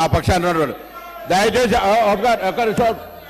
ఆ పక్షాన్ని ఉన్నవాడు దయచేసి ఒక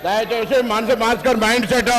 దయచేసి మనసు మార్చుకోండి మైండ్ సెట్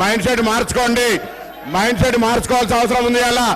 మైండ్ సెట్ మార్చుకోండి. మైండ్ సెట్ మార్చుకోవాల్సిన అవసరం ఉంది అలా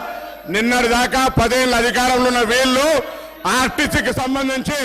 నిన్నటి దాకా పదేళ్ళ అధికారంలో ఉన్న వీళ్ళు ఆర్టీసీకి సంబంధించి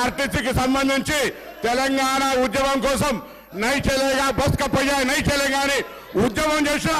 ఆర్టీసీకి సంబంధించి తెలంగాణ ఉద్యమం కోసం నై చెలేగా బస్ కప్పయ్యా అని ఉద్యమం చేసిన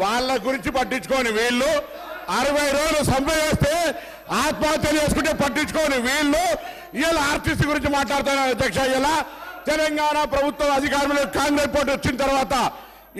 వాళ్ళ గురించి పట్టించుకోని వీళ్ళు అరవై రోజులు సమ్మె చేస్తే ఆత్మహత్యలు చేసుకుంటే పట్టించుకోని వీళ్ళు. ఇలా ఆర్టీసీ గురించి మాట్లాడుతున్నారు అధ్యక్ష ఇలా తెలంగాణ ప్రభుత్వం అధికారంలో కాంగ్రెస్ పార్టీ వచ్చిన తర్వాత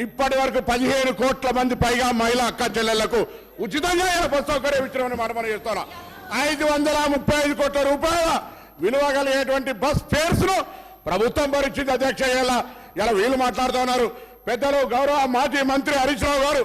ఇప్పటి వరకు పదిహేను కోట్ల మంది పైగా మహిళా అక్క చెల్లెళ్ళకు ఉచితంగా ఇలా బస్ సౌకర్యం ఇచ్చినామని మాట మనం చేస్తున్నాం ఐదు వందల ముప్పై ఐదు కోట్ల రూపాయల విలువ కలిగేటువంటి బస్ ఫేర్స్ను ప్రభుత్వం భరించింది అధ్యక్ష ఇలా ఇలా వీళ్ళు మాట్లాడుతున్నారు. పెద్దలు గౌరవ మాజీ మంత్రి హరీష్ రావు గారు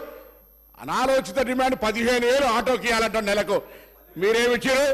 అనాలోచిత డిమాండ్ పదిహేను వేలు ఆటోకి ఇవ్వాలంట నెలకు. మీరేమి ఇచ్చారు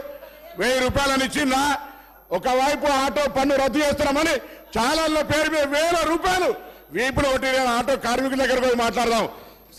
వెయ్యి రూపాయలని ఇచ్చిందా ఒకవైపు ఆటో పన్ను రద్దు చేస్తున్నామని చాలా పేరు మీద వేల రూపాయలు వీపులు ఒకటి ఆటో కార్మికుల దగ్గర పోయి మాట్లాడదాం.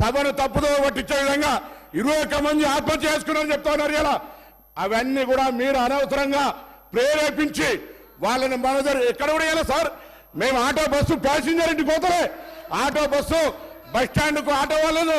సభను తప్పుదో పట్టించే విధంగా ఇరవై ఒక్క మంది ఆత్మహత్య చేసుకున్నారని చెప్తా ఉన్నారు ఇలా. అవన్నీ కూడా మీరు అనవసరంగా ప్రేరేపించి వాళ్ళని మన దగ్గర ఎక్కడ కూడా ఇలా సార్. మేము ఆటో బస్సు ప్యాసింజర్ ఇంటికి పోతలే. ఆటో బస్సు బస్ స్టాండ్కు ఆటో వాళ్ళను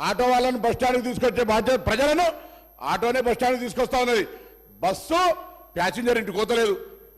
ఆటో వాళ్ళను బస్ స్టాండ్కి తీసుకొచ్చే బాధ్యత ప్రజలను ఆటోనే బస్ స్టాండ్కి తీసుకొస్తా ఉన్నది. బస్సు ప్యాసింజర్ ఇంటికి పోతలేదు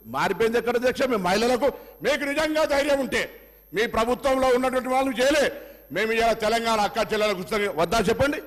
మారిపోయింది ఎక్కడ అధ్యక్ష? మేము మహిళలకు. మీకు నిజంగా ధైర్యం ఉంటే మీ ప్రభుత్వంలో ఉన్నటువంటి వాళ్ళు చేయలే. మేము ఇలా తెలంగాణ అక్క చెల్లెలకు కూర్చొని వద్దా చెప్పండి?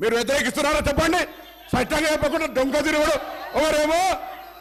మీరు వ్యతిరేకిస్తున్నారో చెప్పండి? స్పష్టంగా చెప్పకుండా డొంక తిరుగుడు. ఎవరేమో?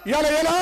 ఇలా ఇలా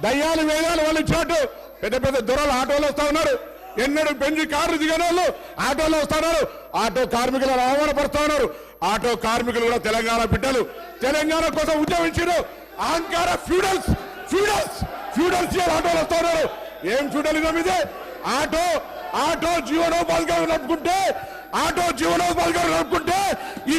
దయ్యాలు వేదాలు వాళ్ళు ఇచ్చినట్టు పెద్ద పెద్ద దూరాలు ఆటోలు వస్తూ ఉన్నారు. ఎన్నడూ పెంచి కార్లు దిగిన వాళ్ళు ఆటోలో వస్తా ఆటో కార్మికులను అవమానపరుస్తా ఉన్నారు. ఆటో కార్మికులు కూడా తెలంగాణ బిడ్డలు. తెలంగాణ కోసం ఉద్యమించారు. అహంకార ఫ్యూడల్స్ ఫ్యూడల్స్ ఫ్యూడల్స్ ఆటోలు వస్తా ఉన్నారు. ఏం ఫ్యూడలిజం ఇది? ఆటో ఆటో జీవనోపాధిగా నడుపుకుంటే ఆటో జీవనోపాధిగా నడుపుకుంటే ఈ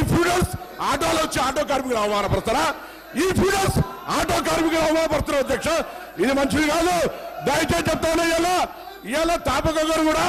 ఫ్యూడల్స్ ఆటోలో వచ్చి ఆటో కార్మికులు అవమానపరుస్తారా? ఈ ఫ్యూడల్స్ ఆటో కార్మికులు అవమానపరుస్తున్నారు అధ్యక్ష. ఇది మంచిది కాదు. దయచేసి చెప్తాను ఇలా ఇవాళ తాపక గారు కూడా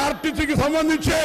ఆర్టీసీకి సంబంధించి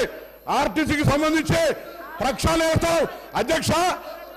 ఆర్టీసీకి సంబంధించి ప్రక్షాళన చేస్తాం అధ్యక్ష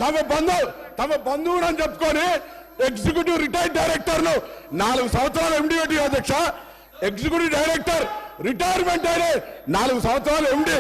తమ బంధు తమ బంధువుడు అని చెప్పుకొని ఎగ్జిక్యూటివ్ రిటైర్డ్ డైరెక్టర్ను నాలుగు సంవత్సరాలు ఎండి అధ్యక్ష ఎగ్జిక్యూటివ్ డైరెక్టర్ రిటైర్మెంట్ అయిన నాలుగు సంవత్సరాలు ఎండి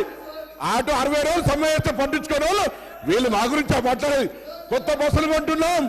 ఆటో అరవై రోజులు సమ్మె పట్టించుకునే వాళ్ళు వీళ్ళు మా గురించి మాట్లాడేది కొత్త బస్సులు కొంటున్నాం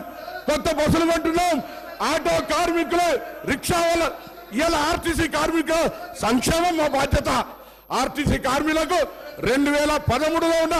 కొత్త బస్సులు కొంటున్నాం. ఆటో కార్మికులు రిక్షా వాళ్ళ ఇలా ఆర్టీసీ కార్మికుల సంక్షేమం మా బాధ్యత. ఆర్టీసీ కార్మికులకు రెండు వేల పదమూడులో ఉన్న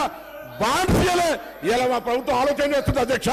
బాండ్స్ ఇయ్యలే ఇలా మా ప్రభుత్వం ఆలోచన చేస్తుంది అధ్యక్ష.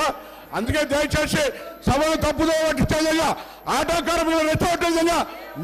అందుకే దయచేసి సభను తప్పుదో పట్టించే విధంగా ఆటో కార్మికులు రెచ్చగొట్టే విధంగా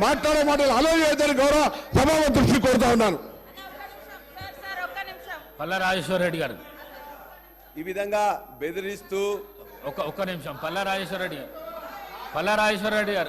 మాట్లాడే మాటలు అలో చేయదని గౌరవ సభాపతి దృష్టి కోరుతా ఉన్నాను. సార్ సార్ ఒక్క నిమిషం పల్ల రాజేశ్వర రెడ్డి గారు. ఈ విధంగా బెదిరిస్తూ ఒక ఒక్క నిమిషం. పల్ల రాజేశ్వర రెడ్డి గారు. పల్ల రాజేశ్వర రెడ్డి గారు.